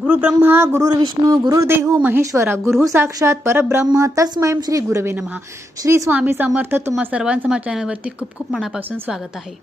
गुरुब्रह्मा गुरुर्विष्णू गुरुर्देहू महेश्वरा गुरु साक्षात परब्रह्म तस्मयं श्री गुरुवे नमः. श्री स्वामी समर्थ तुम्हा सर्वांचं माझ्या चॅनलवरती खूप खूप मनापासून स्वागत आहे.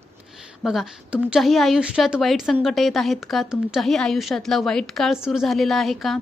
बघा तुमच्याही आयुष्यात वाईट संकट येत आहेत का? तुमच्याही आयुष्यातला वाईट काळ सुरू झालेला आहे का?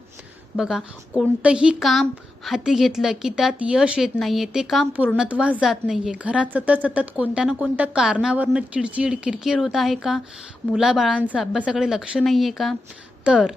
बघा कोणतंही काम हाती घेतलं की त्यात यश येत नाही आहे ते काम पूर्णत्वास जात नाही आहे घरात सतत सतत कोणत्या ना कोणत्या कारणावरनं चिडचिड किरकिर होत आहे का? मुलाबाळांचं अभ्यासाकडे लक्ष नाही आहे का? तर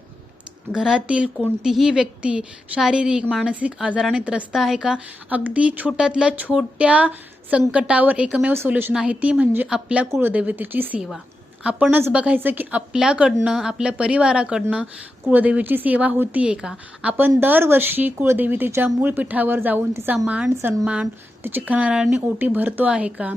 घरातील कोणतीही व्यक्ती शारीरिक मानसिक आजाराने त्रस्त आहे का? अगदी छोट्यातल्या छोट्या संकटावर एकमेव सोल्युशन आहे ती म्हणजे आपल्या कुळदेवतेची सेवा. आपणच बघायचं की आपल्याकडनं आपल्या परिवाराकडनं कुळदेवीची सेवा होतीये का? आपण दरवर्षी कुळदेवतेच्या मूळ पीठावर जाऊन तिचा मान सन्मान तिची खणाराने ओटी भरतो आहे का?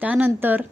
त्यानंतर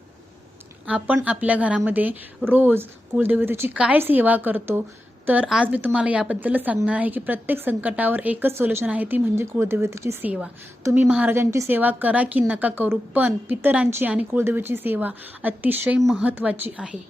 आपण आपल्या घरामध्ये रोज कुळदेवतेची काय सेवा करतो? तर आज मी तुम्हाला याबद्दल सांगणार आहे की प्रत्येक संकटावर एकच सोल्युशन आहे ती म्हणजे कुळदेवतेची सेवा. तुम्ही महाराजांची सेवा करा की नका करू पण पितरांची आणि कुळदेवीची सेवा अतिशय महत्त्वाची आहे.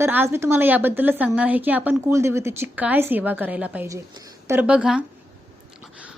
तर आज मी तुम्हाला याबद्दल सांगणार आहे की आपण कुलदेवतेची काय सेवा करायला पाहिजे. तर बघा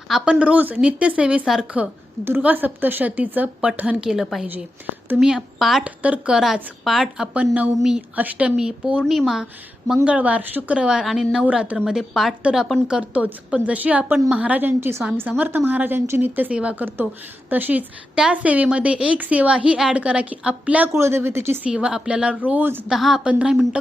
आपण रोज नित्यसेवेसारखं दुर्गा सप्तशतीचं पठण केलं पाहिजे. तुम्ही पाठ तर कराच. पाठ आपण नवमी अष्टमी पौर्णिमा मंगळवार शुक्रवार आणि नवरात्रमध्ये पाठ तर आपण करतोच. पण जशी आपण महाराजांची स्वामी समर्थ महाराजांची नित्यसेवा करतो तशीच त्या सेवेमध्ये एक सेवा ही ॲड करा की आपल्या कुळदेवतेची सेवा आपल्याला रोज दहा पंधरा मिनटं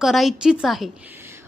करायचीच आहे.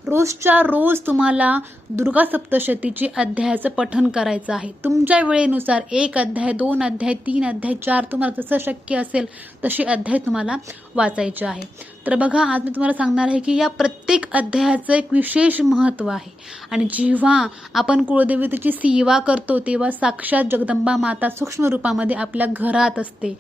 रोजच्या रोज तुम्हाला दुर्गा सप्तशतीची अध्यायाचं पठन करायचं आहे. तुमच्या वेळेनुसार एक अध्याय दोन अध्याय तीन अध्याय चार तुम्हाला जसं शक्य असेल तशी अध्याय तुम्हाला वाचायचे आहे. तर बघा आज मी तुम्हाला सांगणार आहे की या प्रत्येक अध्यायाचं एक विशेष महत्त्व आहे. आणि जेव्हा आपण कुळदेवतेची सेवा करतो तेव्हा साक्षात जगदंबा माता सूक्ष्म रूपामध्ये आपल्या घरात असते.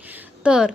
तर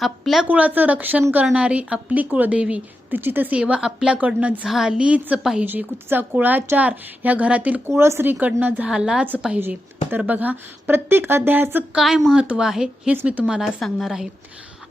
आपल्या कुळाचं रक्षण करणारी आपली कुळदेवी तिची तर सेवा आपल्याकडनं झालीच पाहिजे. कुठचा कुळाचार ह्या घरातील कुळश्रीकडनं झालाच पाहिजे. तर बघा प्रत्येक अध्यायाचं काय महत्त्व आहे हेच मी तुम्हाला सांगणार आहे.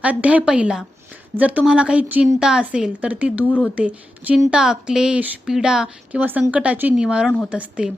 अध्याय पहिला. जर तुम्हाला काही चिंता असेल तर ती दूर होते. चिंता क्लेश पीडा किंवा संकटाची निवारण होत असते.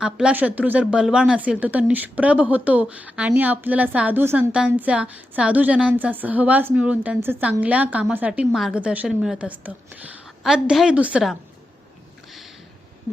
आपला शत्रू जर बलवान असेल तर तो निष्प्रभ होतो आणि आपल्याला साधू संतांचा साधूजनांचा सहवास मिळून त्यांचं चांगल्या कामासाठी मार्गदर्शन मिळत असतं. अध्याय दुसरा.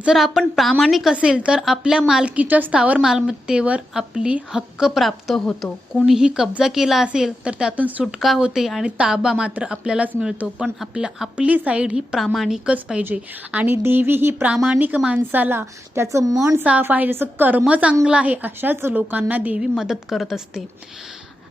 जर आपण प्रामाणिक असेल तर आपल्या मालकीच्या स्थावर मालमत्तेवर आपली हक्क प्राप्त होतो. कोणीही कब्जा केला असेल तर त्यातून सुटका होते आणि ताबा मात्र आपल्यालाच मिळतो. पण आपल्या आपली साईड ही प्रामाणिकच पाहिजे. आणि देवी ही प्रामाणिक माणसाला त्याचं मन साफ आहे ज्याचं कर्म चांगलं आहे अशाच लोकांना देवी मदत करत असते.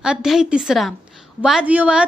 अध्याय तिसरा. वादविवाद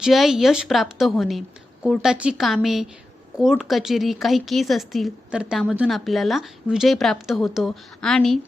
जय यश प्राप्त होणे. कोर्टाची कामे कोर्ट कचेरी काही केस असतील तर त्यामधून आपल्याला विजय प्राप्त होतो. आणि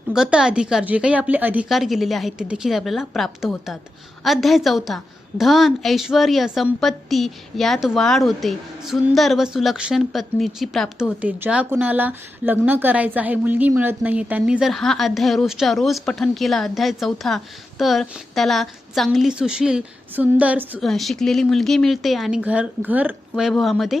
गत अधिकार जे काही आपले अधिकार गेलेले आहेत ते देखील आपल्याला प्राप्त होतात. अध्याय चौथा. धन ऐश्वर संपत्ती यात वाढ होते. सुंदर व सुलक्षण पत्नीची प्राप्त होते. ज्या कुणाला लग्न करायचं आहे मुलगी मिळत नाही त्यांनी जर हा अध्याय रोजच्या रोज पठन केला अध्याय चौथा तर त्याला चांगली सुशील सुंदर सु- शिकलेली मुलगी मिळते आणि घर घर वैभवामध्ये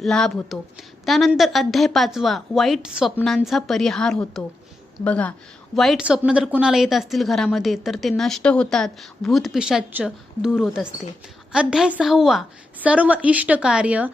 लाभ होतो. त्यानंतर अध्याय पाचवा वाईट स्वप्नांचा परिहार होतो. बघा वाईट स्वप्न जर कुणाला येत असतील घरामध्ये तर ते नष्ट होतात भूत पिशाच दूर होत असते. अध्याय सहावा सर्व इष्ट कार्य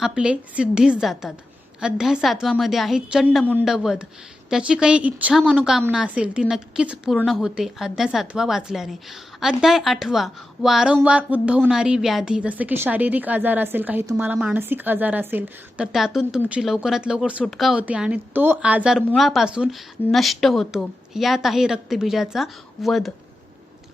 आपले सिद्धीस जातात. अध्याय सातवामध्ये आहे चंडमुंड वध. त्याची काही इच्छा मनोकामना असेल ती नक्कीच पूर्ण होते अध्याय सातवा वाचल्याने. अध्याय आठवा वारंवार उद्भवणारी व्याधी जसं की शारीरिक आजार असेल काही तुम्हाला मानसिक आजार असेल तर त्यातून तुमची लवकरात लवकर सुटका होते आणि तो आजार मुळापासून नष्ट होतो. यात आहे रक्तबीजाचा वध.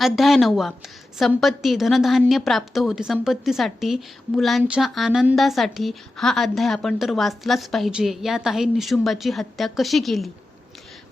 अध्याय नववा. संपत्ती धनधान्य प्राप्त होते. संपत्तीसाठी मुलांच्या आनंदासाठी हा अध्याय आपण तर वाचलाच पाहिजे. यात आहे निशुंबाची हत्या कशी केली?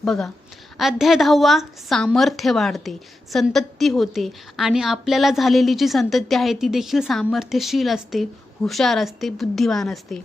बघा अध्याय दहावा सामर्थ्य वाढते. संतती होते आणि आपल्याला झालेली जी संतती आहे ती देखील सामर्थ्यशील असते हुशार असते बुद्धिवान असते.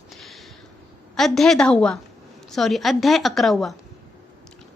अध्याय दहावा सॉरी अध्याय अकरावा.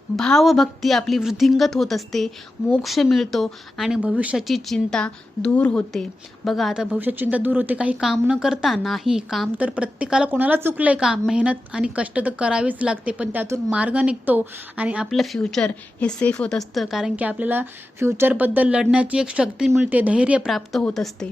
भावभक्ती आपली वृद्धिंगत होत असते मोक्ष मिळतो आणि भविष्याची चिंता दूर होते. बघा आता भविष्याची चिंता दूर होते काही काम न करता नाही. काम तर प्रत्येकाला कोणाला चुकलंय का मेहनत आणि कष्ट तर करावीच लागते पण त्यातून मार्ग निघतो आणि आपलं फ्युचर हे सेफ होत असतं कारण की आपल्याला फ्युचरबद्दल लढण्याची एक शक्ती मिळते धैर्य प्राप्त होत असते.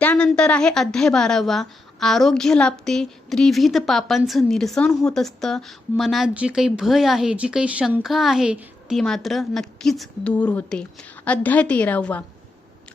त्यानंतर आहे अध्याय बारावा. आरोग्य लाभते त्रिविध पापांचं निरसन होत असतं. मनात जी काही भय आहे जी काही शंका आहे ती मात्र नक्कीच दूर होते. अध्याय तेरावा.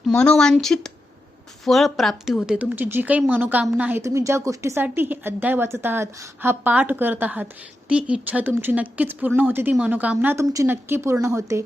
मनोवांछित फळ प्राप्ती होते. तुमची जी काही मनोकामना आहे तुम्ही ज्या गोष्टीसाठी हे अध्याय वाचत आहात हा पाठ करत आहात ती इच्छा तुमची नक्कीच पूर्ण होते ती मनोकामना तुमची नक्की पूर्ण होते.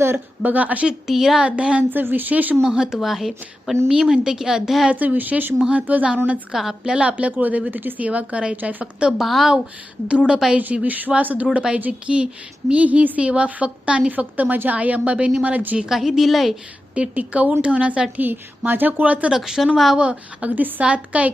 तर बघा अशी तेरा अध्यायांचं विशेष महत्त्व आहे. पण मी म्हणते की अध्यायाचं विशेष महत्त्व जाणूनच का आपल्याला आपल्या कुलदेवतेची सेवा करायची आहे? फक्त भाव दृढ पाहिजे विश्वास दृढ पाहिजे की मी ही सेवा फक्त आणि फक्त माझ्या आई अंबाबाईंनी मला जे काही दिलं आहे ते टिकवून ठेवण्यासाठी माझ्या कुळाचं रक्षण व्हावं. अगदी सात काय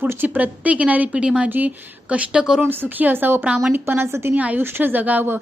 पुढची प्रत्येक येणारी पिढी माझी कष्ट करून सुखी असावं प्रामाणिकपणाचं तिने आयुष्य जगावं.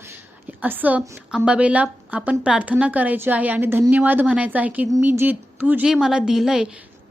असं अंबाबाईला आपण प्रार्थना करायची आहे आणि धन्यवाद म्हणायचं आहे की मी जे तू जे मला दिलं आहे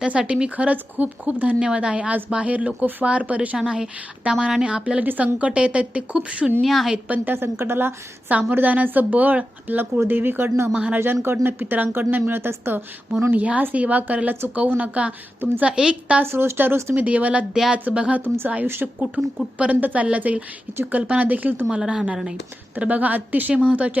त्यासाठी मी खरंच खूप खूप धन्यवाद आहे. आज बाहेर लोक फार परेशान आहे. त्या मानाने आपल्याला जे संकट येत आहेत ते खूप शून्य आहेत. पण त्या संकटाला सामोरं जाण्याचं बळ आपल्याला कुळदेवीकडनं महाराजांकडनं पितरांकडनं मिळत असतं. म्हणून ह्या सेवा करायला चुकवू नका. तुमचा एक तास रोजच्या रोज तुम्ही देवाला द्याच. बघा तुमचं आयुष्य कुठून कुठपर्यंत चाललं जाईल याची कल्पना देखील तुम्हाला राहणार नाही. तर बघा अतिशय महत्त्वाची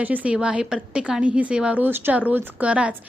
अशी सेवा आहे. प्रत्येकाने ही सेवा रोजच्या रोज कराच.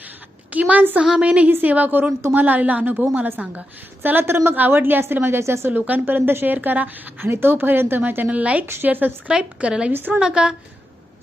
किमान सहा महिने ही सेवा करून तुम्हाला आलेला अनुभव मला सांगा. चला तर मग आवडली असेल माझ्या जास्त लोकांपर्यंत शेअर करा आणि तोपर्यंत माझ्या चॅनल लाईक शेअर सबस्क्राईब करायला विसरू नका.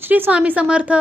श्री स्वामी समर्थ.